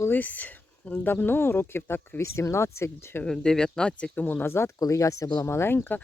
колись давно, років так 18-19 тому назад, коли Яся була маленька,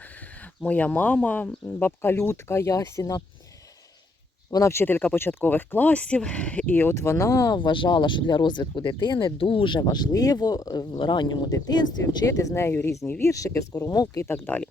моя мама, бабка Людка Ясіна, вона вчителька початкових класів, і от вона вважала, що для розвитку дитини дуже важливо е, в ранньому дитинстві вчити з нею різні віршики, скоромовки і так далі.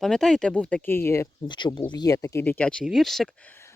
Пам'ятаєте, був такий, е, що був, є такий дитячий віршик.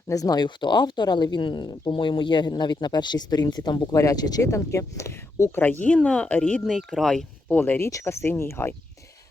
Не знаю, хто автор, але він, по-моєму, є навіть на першій сторінці там букваря чи читанки. Україна, рідний край, поле, річка, синій гай.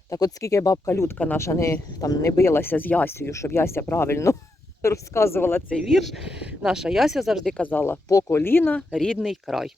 Так от скільки бабка Людка наша не, там, не билася з Ясею, щоб Яся правильно розказувала цей вірш, наша Яся завжди казала: по коліна рідний край.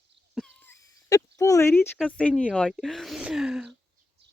Поле, річка, синій гай.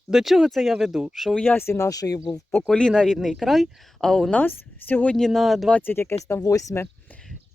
До чого це я веду? Що у Ясі нашої був по коліна рідний край, а у нас сьогодні на 20 якесь там 8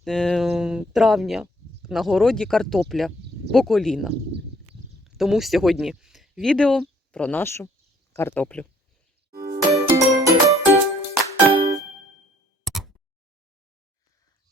е, травня на городі картопля по коліна. Тому сьогодні відео про нашу картоплю.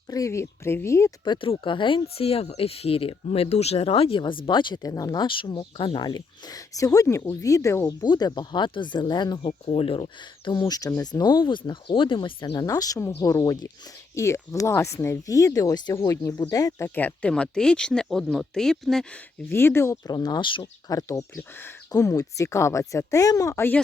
Привіт, привіт! Петрук Агенція в ефірі. Ми дуже раді вас бачити на нашому каналі. Сьогодні у відео буде багато зеленого кольору, тому що ми знову знаходимося на нашому городі. І, власне, відео сьогодні буде таке тематичне, однотипне відео про нашу картоплю. Кому цікава ця тема, а я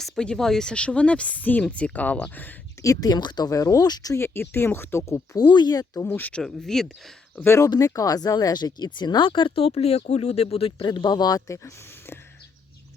сподіваюся, що вона всім цікава і тим, хто вирощує, і тим, хто купує, тому що від виробника залежить і ціна картоплі, яку люди будуть придбавати.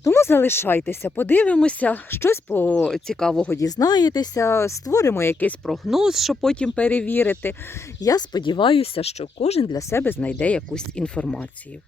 Тому залишайтеся, подивимося, щось по цікавого дізнаєтеся, створимо якийсь прогноз, щоб потім перевірити. Я сподіваюся, що кожен для себе знайде якусь інформацію.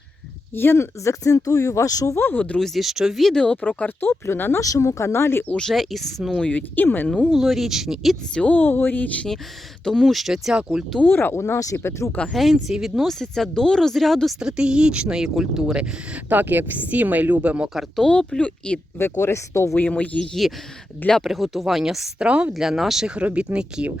Я закцентую вашу увагу, друзі, що відео про картоплю на нашому каналі уже існують. І минулорічні, і цьогорічні, тому що ця культура у нашій Петрук Агенції відноситься до розряду стратегічної культури, так як всі ми любимо картоплю і використовуємо її для приготування страв для наших робітників.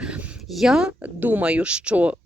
Я думаю, що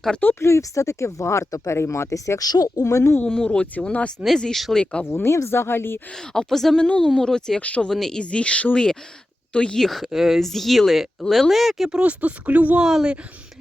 картоплею все-таки варто перейматися. Якщо у минулому році у нас не зійшли кавуни взагалі, а в позаминулому році, якщо вони і зійшли, то їх е, з'їли лелеки, просто склювали.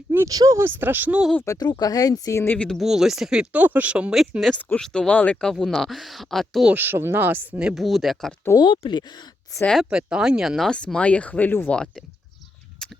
Нічого страшного в Петрук агенції не відбулося від того, що ми не скуштували кавуна. А то, що в нас не буде картоплі, це питання нас має хвилювати.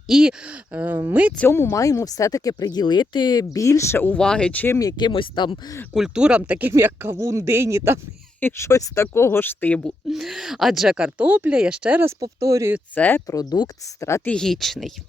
І е, ми цьому маємо все-таки приділити більше уваги, чим якимось там культурам, таким як кавун, дині там і щось такого штибу. Адже картопля, я ще раз повторюю, це продукт стратегічний.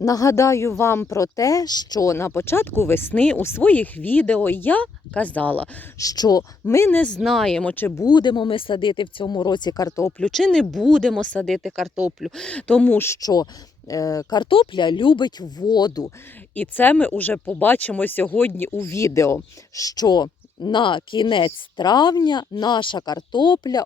Нагадаю вам про те, що на початку весни у своїх відео я казала, що ми не знаємо, чи будемо ми садити в цьому році картоплю, чи не будемо садити картоплю, тому що е, картопля любить воду. І це ми вже побачимо сьогодні у відео. що на кінець травня наша картопля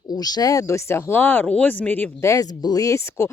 вже досягла розмірів десь близько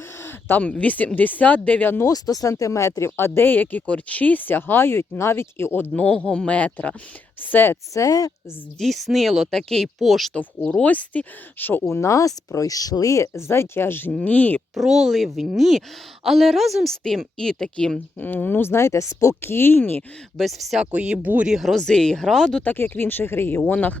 там 80-90 сантиметрів, а деякі корчі сягають навіть і одного метра. Все це здійснило такий поштовх у рості, що у нас пройшли затяжні, проливні, але разом з тим і такі, ну знаєте, спокійні, без всякої бурі, грози і граду, так як в інших регіонах,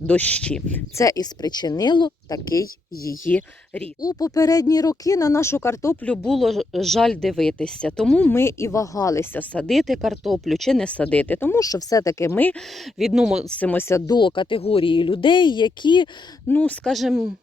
дощі. Це і спричинило такий її ріст. У попередні роки на нашу картоплю було жаль дивитися, тому ми і вагалися садити картоплю чи не садити, тому що все-таки ми відносимося до категорії людей, які, ну скажімо,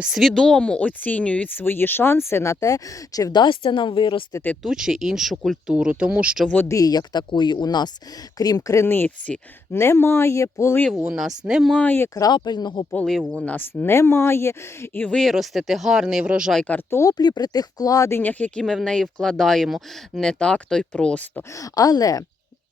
свідомо оцінюють свої шанси на те, чи вдасться нам виростити ту чи іншу культуру, тому що води, як такої, у нас, крім криниці, немає, поливу у нас немає, крапельного поливу у нас немає. І виростити гарний врожай картоплі при тих вкладеннях, які ми в неї вкладаємо, не так то й просто. Але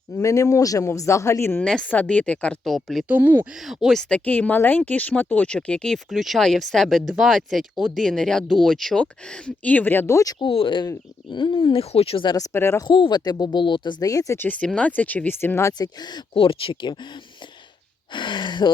ми не можемо взагалі не садити картоплі. Тому ось такий маленький шматочок, який включає в себе 21 рядочок. І в рядочку, е, ну не хочу зараз перераховувати, бо болото, здається, чи 17, чи 18 корчиків.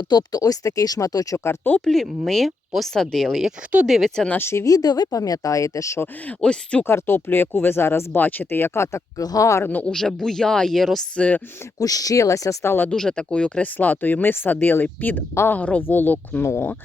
Тобто, ось такий шматочок картоплі ми посадили. Як хто дивиться наші відео, ви пам'ятаєте, що ось цю картоплю, яку ви зараз бачите, яка так гарно уже буяє, розкущилася, стала дуже такою креслатою. Ми садили під агроволокно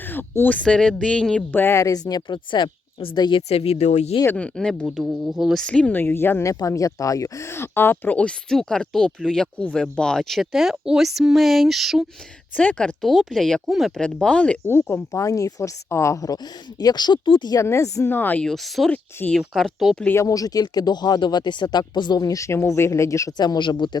у середині березня. Про це. Здається, відео є, не буду голослівною, я не пам'ятаю. А про ось цю картоплю, яку ви бачите, ось меншу, це картопля, яку ми придбали у компанії Форс Агро. Якщо тут я не знаю сортів картоплі, я можу тільки догадуватися так по зовнішньому вигляді, що це може бути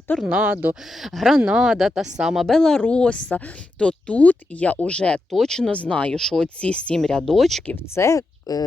торнадо, гранада та сама, белароса, то тут я вже точно знаю, що оці сім рядочків це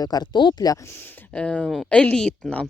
картопля е, елітна.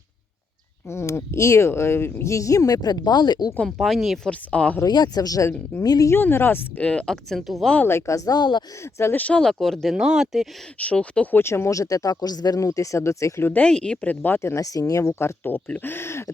І е, її ми придбали у компанії Форс Агро. Я це вже мільйон раз е, акцентувала і казала, залишала координати, що хто хоче, можете також звернутися до цих людей і придбати насіннєву картоплю.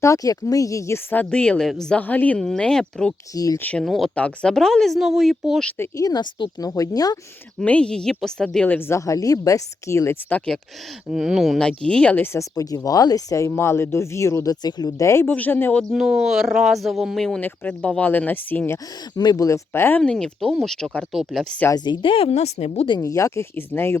Так як ми її садили взагалі не прокільчену, отак забрали з нової пошти, і наступного дня ми її посадили взагалі без кілець, так як ну, надіялися, сподівалися і мали довіру до цих людей, бо вже не одноразово ми у них придбавали насіння. Ми були впевнені в тому, що картопля вся зійде, в нас не буде ніяких із нею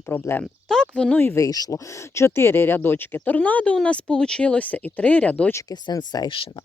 проблем. Так воно і вийшло. Чотири рядочки торнадо у нас вийшло і три рядочки сенсейшена.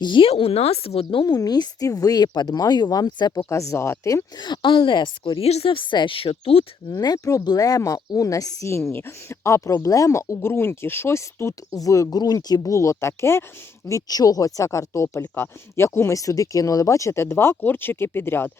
Є у нас в одному місці випад, маю вам це показати. Але, скоріш за все, що тут не проблема у насінні, а проблема у ґрунті. Щось тут в ґрунті було таке, від чого ця картопелька, яку ми сюди кинули, бачите, два корчики підряд.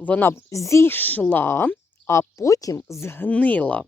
Вона зійшла, а потім згнила.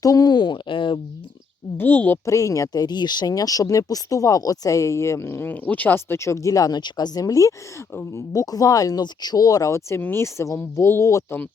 Тому е, було прийнято рішення, щоб не пустував оцей участочок, діляночка землі. Буквально вчора оцим місивом, болотом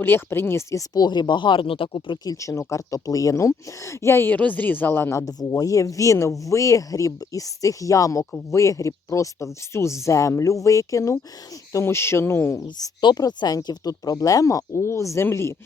Олег приніс із погріба гарну таку прокільчену картоплину. Я її розрізала на двоє. Він вигріб із цих ямок, вигріб просто всю землю викинув, тому що ну, 100% тут проблема у землі.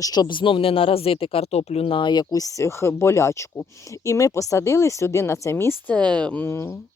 Щоб знов не наразити картоплю на якусь болячку. І ми посадили сюди на це місце,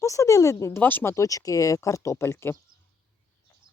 посадили два шматочки картопельки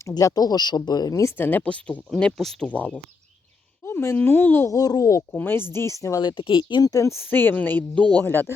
для того, щоб місце не, пустувало. Минулого року ми здійснювали такий інтенсивний догляд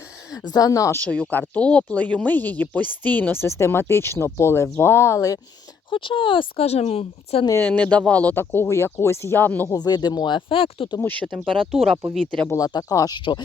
за нашою картоплею. Ми її постійно систематично поливали. Хоча, скажімо, це не, не давало такого якогось явного видимого ефекту, тому що температура повітря була така, що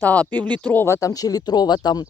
та півлітрова там, чи літрова там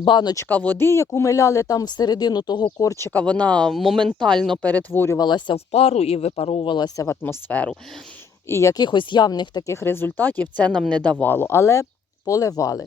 баночка води, яку ми ляли там всередину того корчика, вона моментально перетворювалася в пару і випаровувалася в атмосферу. І якихось явних таких результатів це нам не давало, але поливали.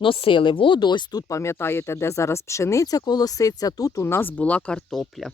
Носили воду, ось тут, пам'ятаєте, де зараз пшениця колоситься, тут у нас була картопля.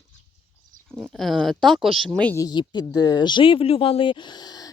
Е, Також ми її підживлювали.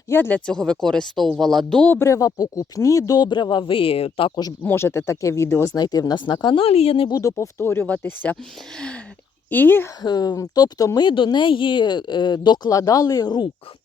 Я для цього використовувала добрива, покупні добрива. Ви також можете таке відео знайти в нас на каналі, я не буду повторюватися. І е, тобто ми до неї е, докладали рук.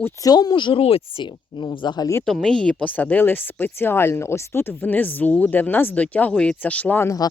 У цьому ж році, ну, взагалі-то ми її посадили спеціально. Ось тут внизу, де в нас дотягується шланга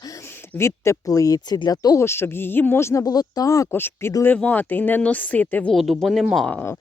від теплиці, для того, щоб її можна було також підливати і не носити воду, бо нема,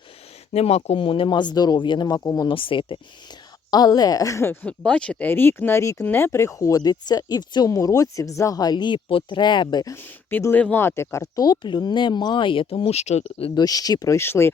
нема кому, нема здоров'я, нема кому носити. Але бачите, рік на рік не приходиться, і в цьому році взагалі потреби підливати картоплю немає, тому що дощі пройшли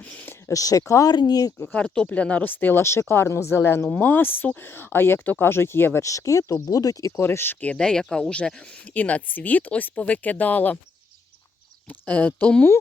шикарні, картопля наростила шикарну зелену масу. А як то кажуть, є вершки, то будуть і коришки. Деяка вже і на цвіт ось повикидала. Е, Тому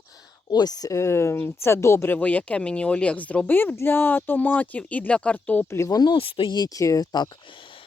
ось е, це добриво, яке мені Олег зробив для томатів і для картоплі, воно стоїть е, так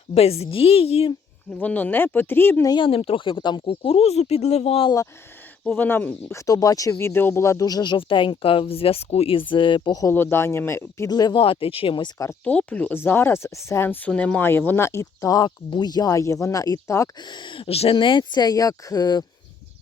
без дії, воно не потрібне. Я ним трохи там кукурузу підливала, бо вона, хто бачив відео, була дуже жовтенька в зв'язку із е, похолоданнями. Підливати чимось картоплю зараз сенсу немає. Вона і так буяє, вона і так женеться, як, е,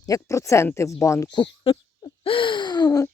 як проценти в банку.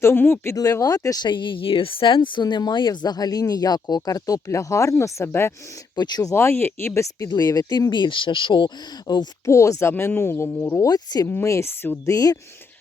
Тому підливати ще її сенсу немає взагалі ніякого. Картопля гарно себе почуває і без підливи. Тим більше, що в позаминулому році ми сюди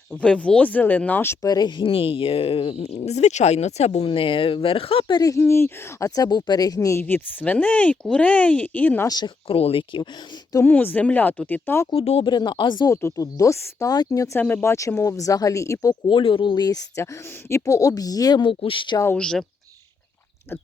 вивозили наш перегній. Е, Звичайно, це був не верха перегній, а це був перегній від свиней, курей і наших кроликів. Тому земля тут і так удобрена, азоту тут достатньо. Це ми бачимо взагалі і по кольору листя, і по об'єму куща вже.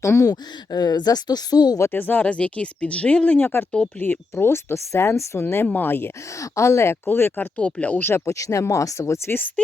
Тому е, застосовувати зараз якісь підживлення картоплі просто сенсу немає. Але коли картопля вже почне масово цвісти,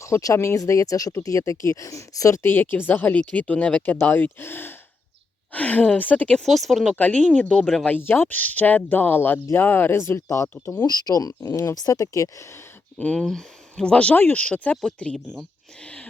хоча мені здається, що тут є такі сорти, які взагалі квіту не викидають. е, Все-таки фосфорно-калійні добрива я б ще дала для результату, тому що все-таки вважаю, що це потрібно.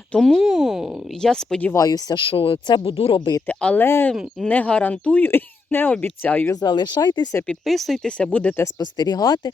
Тому я сподіваюся, що це буду робити, але не гарантую і не обіцяю. Залишайтеся, підписуйтеся, будете спостерігати,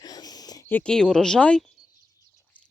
який урожай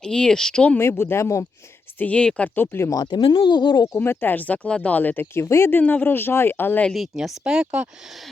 і що ми будемо з цієї картоплі мати. Минулого року ми теж закладали такі види на врожай, але літня спека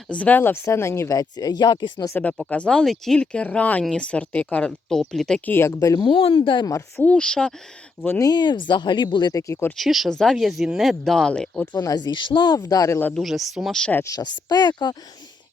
звела все на нівець. Якісно себе показали тільки ранні сорти картоплі, такі як Бельмонда, Марфуша. Вони взагалі були такі корчі, що зав'язі не дали. От вона зійшла, вдарила дуже сумасшедша спека,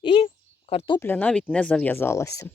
і картопля навіть не зав'язалася.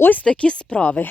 Ось такі справи.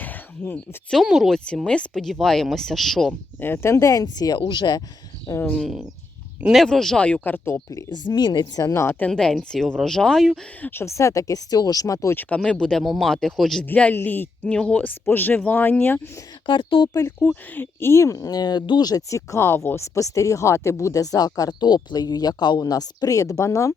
В цьому році ми сподіваємося, що е, тенденція уже ем, не врожаю картоплі зміниться на тенденцію врожаю, що все-таки з цього шматочка ми будемо мати хоч для літнього споживання картопельку. І е, дуже цікаво спостерігати буде за картоплею, яка у нас придбана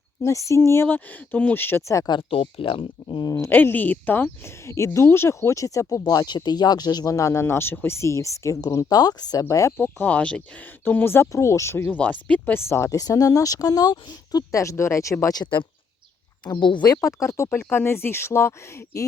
насіннєва, тому що це картопля еліта. І дуже хочеться побачити, як же ж вона на наших осіївських ґрунтах себе покаже. Тому запрошую вас підписатися на наш канал. Тут теж, до речі, бачите, був випад, картопелька не зійшла. І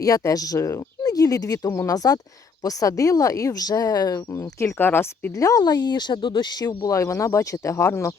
я теж е, неділі дві тому назад посадила і вже кілька разів підляла її ще до дощів була, і вона, бачите, гарно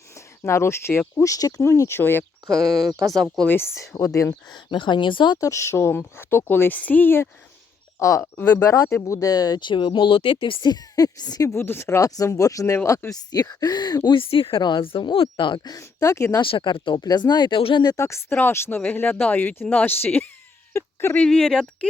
нарощує кущик. Ну нічого, як е, казав колись один механізатор, що хто коли сіє, а вибирати буде чи молотити всі, всі будуть разом, бо жнива всіх, усіх разом. От так. Так і наша картопля. Знаєте, вже не так страшно виглядають наші криві рядки.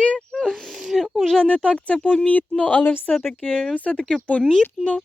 Уже не так це помітно, але все-таки все-таки помітно.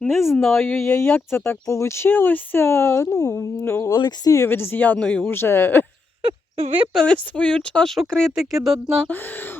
Не знаю я, як це так вийшло. Ну, Олексійович з Яною вже випили свою чашу критики до дна.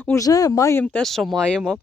Уже маємо те, що маємо.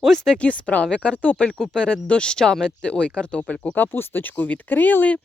Ось такі справи. Картопельку перед дощами, ой, картопельку, капусточку відкрили.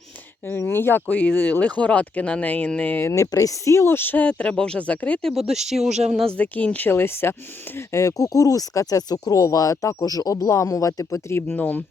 Е, Ніякої лихорадки на неї не, не присіло ще. Треба вже закрити, бо дощі вже в нас закінчилися. Е, Кукурузка це цукрова, також обламувати потрібно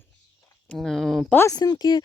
пасинки,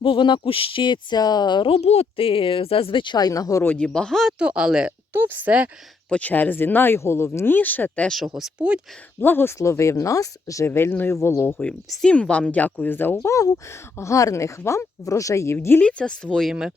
бо вона кущиться. Роботи зазвичай на городі багато, але то все по черзі. Найголовніше те, що Господь благословив нас живильною вологою. Всім вам дякую за увагу, гарних вам врожаїв. Діліться своїми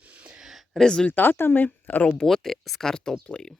результатами роботи з картоплею.